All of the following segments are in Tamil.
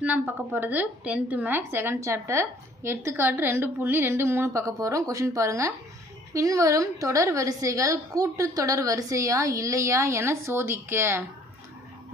நெக்ஸ்ட் நாம் பார்க்க போகிறது டென்த்து மேக்ஸ் செகண்ட் சாப்டர் எடுத்துக்காட்டு ரெண்டு புள்ளி ரெண்டு மூணு பார்க்க போகிறோம் கொஷின் பாருங்கள் பின்வரும் தொடர் வரிசைகள் கூட்டு தொடர் வரிசையா இல்லையா என சோதிக்க.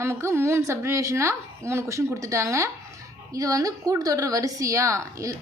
நமக்கு மூணு சப்ரிவேஷனாக மூணு கொஷின் கொடுத்துட்டாங்க. இது வந்து கூட்டு தொடர் வரிசையா இல்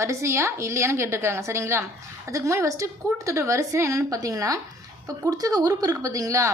வரிசையா இல்லையான்னு கேட்டிருக்காங்க. சரிங்களா? அதுக்கு முன்னாடி ஃபஸ்ட்டு கூட்டு தொடர் வரிசைனா என்னென்னு பார்த்தீங்கன்னா இப்போ கொடுத்துருக்க உறுப்பு இருக்குது பார்த்தீங்களா?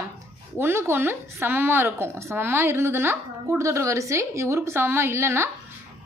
ஒன்றுக்கு ஒன்று சமமாக இருக்கும். சமமாக இருந்ததுன்னா கூட்டுத்தொடர் வரிசை இது உறுப்பு சமமாக இல்லைன்னா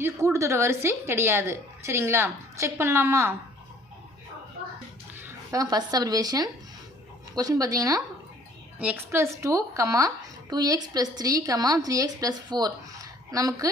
இது கூட்டுத்தொடர் வரிசை கிடையாது. சரிங்களா? செக் பண்ணலாமா? இப்போ ஃபஸ்ட் அப்ரிவேஷன் கொஸ்டின் பார்த்தீங்கன்னா x plus two comma two x plus three comma three x plus four நமக்கு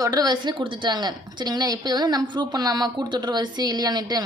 தொடர் வரிசையில் கொடுத்துட்டாங்க. சரிங்களா? இப்போ வந்து நம்ம ப்ரூவ் பண்ணலாமா? கூட்டு தொடர் வரிசை இல்லையான்னுட்டு.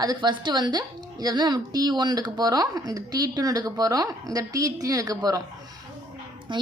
அதுக்கு ஃபஸ்ட்டு வந்து இதை வந்து நம்ம டி ஒன் எடுக்க போகிறோம் இந்த டி டூன்னு எடுக்க போகிறோம் இந்த டி த்ரீன்னு எடுக்க போகிறோம்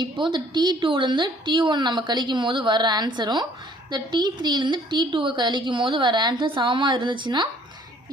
இப்போது இந்த டி டூலேருந்து டி ஒன் நம்ம கழிக்கும் போது வர ஆன்சரும் இந்த டி த்ரீலேருந்து டி டூவை கழிக்கும் போது வர ஆன்சர் சமமாக இருந்துச்சுன்னா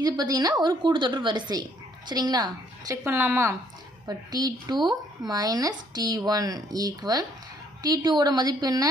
இது பார்த்திங்கன்னா ஒரு கூட்டுத்தொடர் வரிசை. சரிங்களா? செக் பண்ணலாமா? இப்போ t two minus t one equal t டூவோட மதிப்பு என்ன?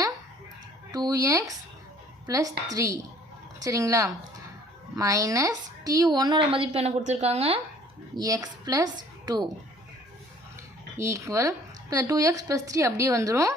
டூ எக்ஸ் ப்ளஸ் த்ரீ சரிங்களா? மைனஸ் டி ஒன்னோட மதிப்பு என்ன கொடுத்துருக்காங்க? எக்ஸ் ப்ளஸ் டூ ஈக்குவல் இப்போ இந்த டூ எக்ஸ் ப்ளஸ் த்ரீ அப்படியே வந்துடும்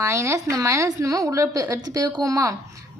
மைனஸ் இந்த மைனஸ் நம்ம உள்ள எடுத்து பெருக்குவோமா?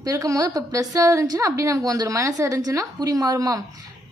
பெருக்கும் போது இப்போ ப்ளஸ்ஸாக இருந்துச்சுன்னா அப்படியே நமக்கு வந்துடும் மைனஸாக இருந்துச்சுன்னா குறி மாறுமா?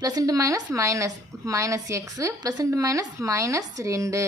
Plus into minus minus minus x plus into minus minus ரெண்டு.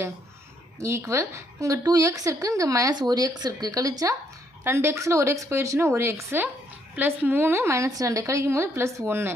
ஈக்குவல் இங்கே டூ எக்ஸ் இருக்குது இங்கே மைனஸ் ஒரு எக்ஸ் இருக்குது கழிச்சா ரெண்டு எக்ஸில் ஒரு எக்ஸ் போயிடுச்சுன்னா ஒரு எக்ஸு ப்ளஸ் மூணு மைனஸ் ரெண்டு கழிக்கும் போது ப்ளஸ் ஒன்று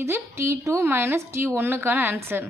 இது டி டூ மைனஸ் டி ஒன்றுக்கான ஆன்சர்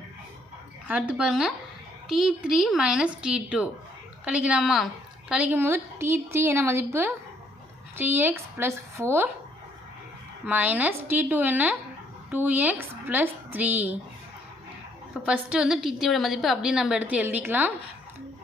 அடுத்து பாருங்கள் t three minus t two கழிக்கலாமா? கழிக்கும் போது டி த்ரீ என்ன மதிப்பு? Three x plus four minus t two என்ன? டூ எக்ஸ் ப்ளஸ் த்ரீ இப்போ ஃபஸ்ட்டு வந்து டி த்ரீயோட மதிப்பு அப்படியே நம்ம எடுத்து எழுதிக்கலாம்.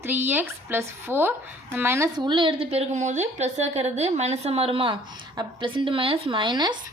Three x plus four minus உள்ளே எடுத்து பெருக்கும் போது ப்ளஸ் ஆக்கிறது மைனஸாக மாறுமா? அப்போ plus into minus minus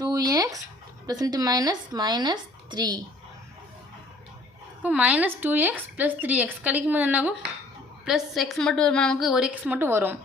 two x plus into minus minus three இப்போ minus two x plus three x கழிக்கும் போது என்னாகும்? ப்ளஸ் எக்ஸ் மட்டும் வரும் நமக்கு? ஒரு எக்ஸ் மட்டும் வரும்.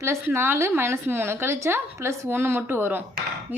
ப்ளஸ் நாலு மைனஸ் மூணு. கழிச்சா ப்ளஸ் ஒன்று மட்டும் வரும்.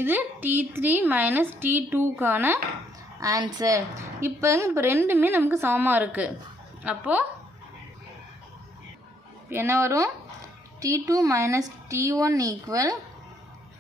இது டி த்ரீ மைனஸ் டி டூக்கான ஆன்சர் இப்போ இப்போ ரெண்டுமே நமக்கு சமமாக இருக்குது அப்போது என்ன வரும்? T two minus T one equal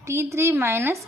T three minus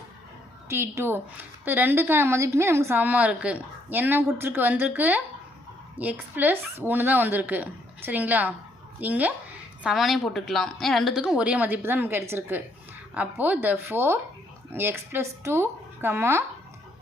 T two இப்போ ரெண்டுக்கான மதிப்புமே நமக்கு சமமாக இருக்குது என்ன கொடுத்துருக்கு? வந்திருக்கு. எக்ஸ் ப்ளஸ் ஒன்று தான் வந்திருக்கு. சரிங்களா? இங்கே சமானே போட்டுக்கலாம். ஏன் ரெண்டுத்துக்கும் ஒரே மதிப்பு தான் நமக்கு கிடச்சிருக்கு. அப்போது the four x plus two comma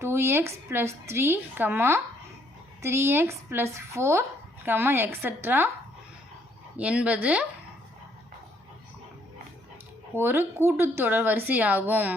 two x plus three comma three x plus four comma extra என்பது ஒரு கூட்டுத்தொடர் வரிசையாகும்.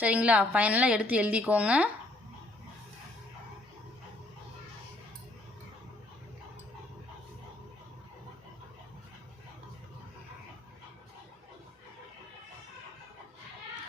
சரிங்களா? ஃபைனலாக எடுத்து எழுதிக்கோங்க.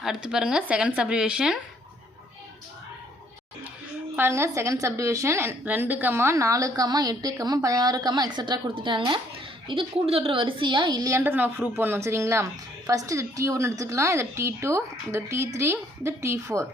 அடுத்து பாருங்கள் செகண்ட் சப்ரிவேஷன் பாருங்கள் செகண்ட் சப்டிவிஷன் ரெண்டு கமா நாலு கமா எட்டு கம்மா பதினாறு கமா எக்ஸட்ரா கொடுத்துட்டாங்க. இது கூட்டுத்தொற்று வரிசையா இல்லையான்றதை நம்ம ப்ரூவ் பண்ணணும் சரிங்களா? ஃபஸ்ட்டு இது டி ஒன்று எடுத்துக்கலாம். இது டி டூ இது டி த்ரீ இது டி ஃபோர்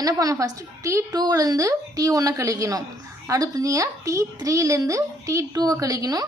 என்ன பண்ணணும் ஃபஸ்ட்டு டி டூவிலேருந்து டி ஒன்றை கழிக்கணும். அடுத்து பார்த்தீங்கன்னா டி த்ரீலேருந்து டி டூவை கழிக்கணும்.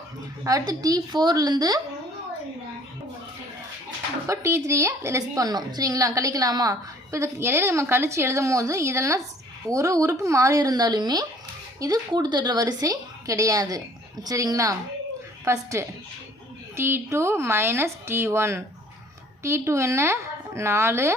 அடுத்து டி ஃபோர்லேருந்து இப்போ டி த்ரீயை லெஸ் பண்ணணும் சரிங்களா? கழிக்கலாமா? இப்போ இது இடையில நம்ம கழித்து எழுதும் போது இதெல்லாம் ஒரு உறுப்பு மாறி இருந்தாலுமே இது கூட்டுத்தொடர் வரிசை கிடையாது சரிங்களா? First T two minus T one T two என்ன? நாலு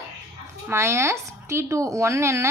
மைனஸ் டி டூ ஒன் என்ன?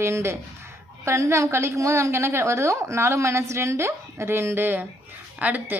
ரெண்டு. இப்போ ரெண்டு நம்ம கழிக்கும் போது நமக்கு என்ன வரும் வருதோ? நாலு மைனஸ் ரெண்டு ரெண்டு. அடுத்து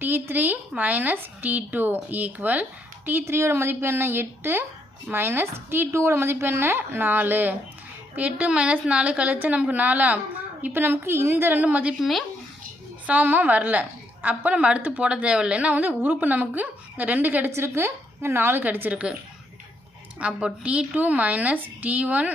T three minus T two equal T த்ரீயோட மதிப்பு என்ன? எட்டு மைனஸ் டி டூவோட மதிப்பு என்ன? நாலு. இப்போ எட்டு மைனஸ் நாலு கழிச்சா நமக்கு நாலா? இப்போ நமக்கு இந்த ரெண்டு மதிப்புமே சமமாக வரல. அப்போ நம்ம அடுத்து போட தேவையில்லை. ஏன்னா வந்து உறுப்பு நமக்கு இங்கே ரெண்டு கிடச்சிருக்கு இங்கே நாலு கிடச்சிருக்கு. அப்போ T two minus T one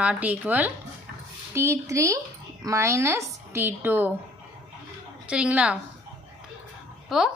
not equal T three minus T two சரிங்களா? இப்போது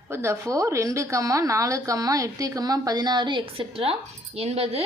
இப்போ த ஃபோர் ரெண்டு கம்மா நாலு கம்மா எட்டு கம்மா பதினாறு எக்ஸெட்ரா என்பது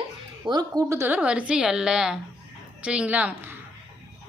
ஒரு கூட்டுத்தொடர் வரிசை அல்ல. சரிங்களா?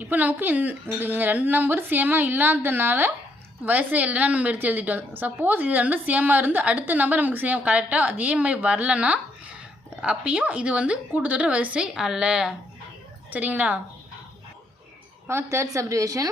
இப்போ நமக்கு இந்த ரெண்டு நம்பர் சேமாக இல்லாததுனால வயசு இல்லைன்னா நம்ம எடுத்து எழுதிட்டோம். சப்போஸ் இது ரெண்டும் சேமாக இருந்து அடுத்த நம்பர் நமக்கு சேம் கரெக்டாக அதே மாதிரி வரலன்னா அப்பயும் இது வந்து கூட்டுத்தொடர் வரிசை அல்ல. சரிங்களா? தேர்ட் சப்ரிவேஷன்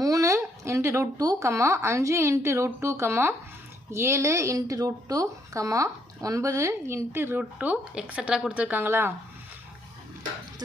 மூணு இன்ட்டு ரூட் டூ கமா அஞ்சு இன்ட்டு ரூட் டூ கமா ஏழு இன்ட்டு ரூட் டூ கமா ஒன்பது இன்ட்டு ரூட் டூ எக்ஸட்ரா கொடுத்துருக்காங்களா?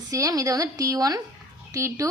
சேம் இதை வந்து T one T two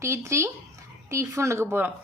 T three T ஃபோனுக்கு போகிறோம்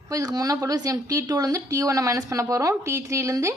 இப்போ இதுக்கு முன்னே போல சேம் டி டூலேருந்து டி ஒன்னை மைனஸ் பண்ண போகிறோம் டி த்ரீலேருந்து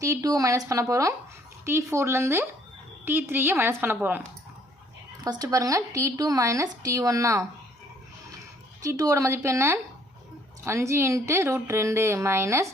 டி டூவை மைனஸ் பண்ண போகிறோம் டி ஃபோர்லேருந்து டி த்ரீயை மைனஸ் பண்ண போகிறோம் ஃபஸ்ட்டு பாருங்கள் டி டூ மைனஸ் டி ஒன்னா டி டூவோட மதிப்பு என்ன? அஞ்சு இன்ட்டு ரூட் ரெண்டு மைனஸ்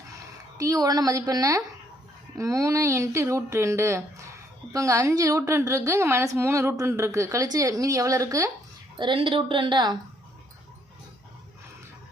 டீயோட மதிப்பு என்ன? மூணு இன்ட்டு ரூட் ரெண்டு. இப்போ இங்கே அஞ்சு ரூட் ரெண்டு இருக்குது இங்கே மைனஸ் மூணு ரூட் ரெண்டு இருக்குது கழிச்சு மீதி எவ்வளோ இருக்குது ரெண்டு ரூட் ரெண்டா?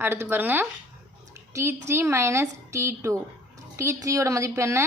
அடுத்து பாருங்கள் T three minus T two T த்ரீயோட மதிப்பு என்ன?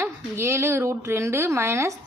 ஏழு ரூட் ரெண்டு மைனஸ்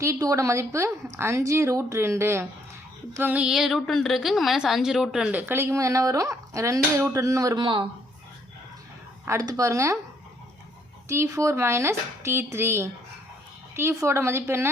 டி டூவோட மதிப்பு அஞ்சு ரூட் ரெண்டு. இப்போ இங்கே ஏழு ரூட் ரெண்டு இருக்குது இங்கே மைனஸ் அஞ்சு ரூட் ரெண்டு. கழிக்கும் போது என்ன வரும்? ரெண்டு ரூட் ரெண்டுன்னு வருமா? அடுத்து பாருங்கள் T four minus T three T ஃபோரோட மதிப்பு என்ன?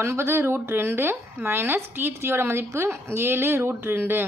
ஒன்பது ரூட் ரெண்டு மைனஸ் டி த்ரீயோட மதிப்பு ஏழு ரூட் ரெண்டு.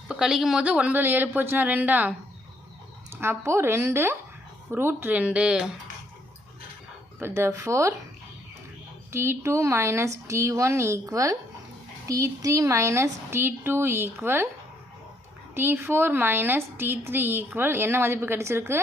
இப்போ கழிக்கும் போது ஒன்பதில் ஏழு போச்சுன்னா ரெண்டா? அப்போது ரெண்டு ரூட் ரெண்டு. இப்போ the four T two minus T one equal T three minus T two equal T four minus T three equal என்ன மதிப்பு கிடச்சிருக்கு?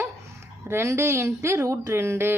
ரெண்டு இன்ட்டு ரூட் ரெண்டு.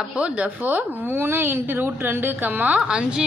அப்போது த ஃபோர் மூணு இன்ட்டு ரூட் ரெண்டு கம்மா அஞ்சு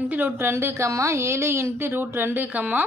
இன்ட்டு ரூட் ரெண்டு கம்மா ஏழு இன்ட்டு ரூட் ரெண்டு கம்மா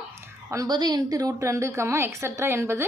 ஒன்பது இன்ட்டு ரூட் ரெண்டு கம்மா எக்ஸட்ரா என்பது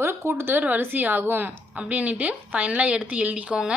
ஒரு கூட்டுத்தொடர் வரிசை ஆகும் அப்படின்ட்டு ஃபைனலாக எடுத்து எழுதிக்கோங்க.